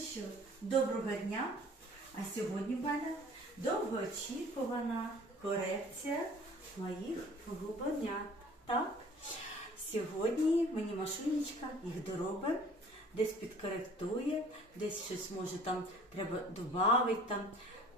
що, доброго дня! А сьогодні в мене довгоочікувана корекція моїх губенят. Так? Сьогодні мені Машунечка їх доробить, десь підкоректує, десь щось може там треба додати. Там.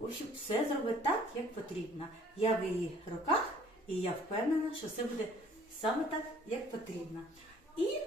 В все зробить так, як потрібно. Я в її руках, і я впевнена, що все буде саме так, як потрібно. І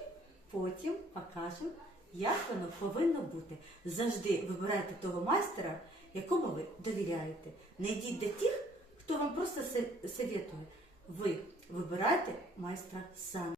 потім покажу, як воно повинно бути. Завжди вибирайте того майстера, якому ви довіряєте. Не йдіть до тих, хто вам просто советує. Ви вибирайте майстра самі.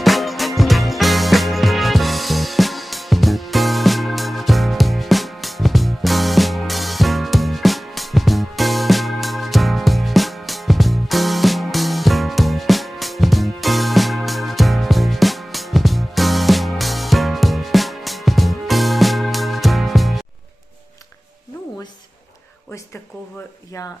Ось такого я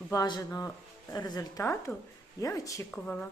бажаного результату я очікувала.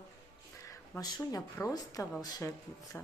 Машуня просто волшебниця.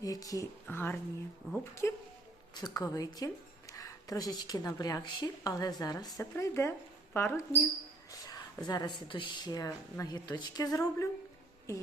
Які гарні губки, соковиті, трошечки набрякші, але зараз все пройде пару днів. Зараз іду ще нагіточки зроблю і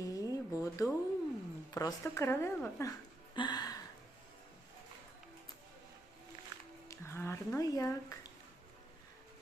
буду просто королева. Гарно як.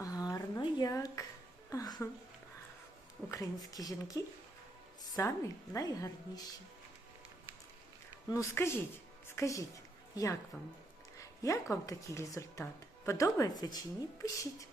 Гарно як. Українські жінки самі найгарніші. Ну, скажіть, скажіть, як вам? Як вам такий результат? Подобається чи ні? Пишіть.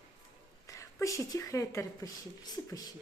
Пишіть і хейтери пишіть, всі пишіть.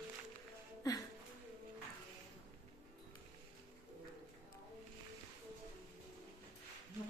Ну,